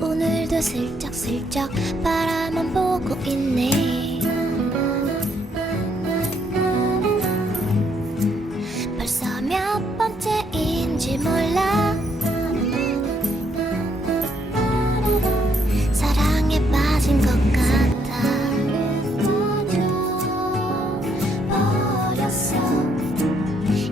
오늘도 슬쩍슬쩍 바라만 보고 있네.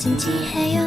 진지해요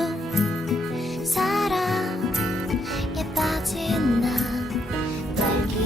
사랑에 빠진 나 딸기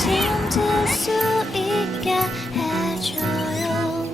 숨질 수 있게 해줘요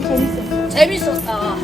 너무 재밌었다.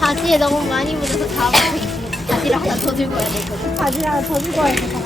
바지에 너무 많이 묻어서 다음에 바지를 하나 더 들고 와야 되거든 바지를 하나 더 들고 와야 같아.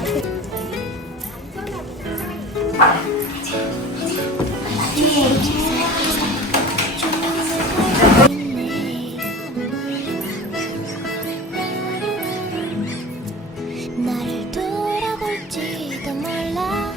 나를 돌아볼지도 몰라.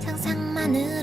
상상만으로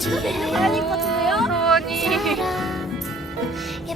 사랑에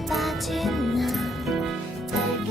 빠진 나 딸기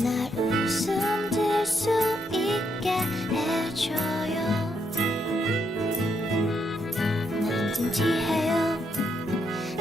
날 웃음 질수 있게 해줘요 난 진지해요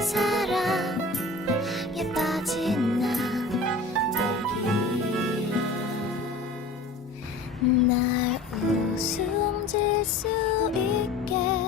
사랑에 빠진 나 딸기 날 웃음 질수 있게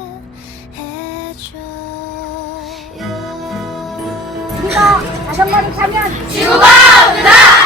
다섯 한번 하면 지구가 온다!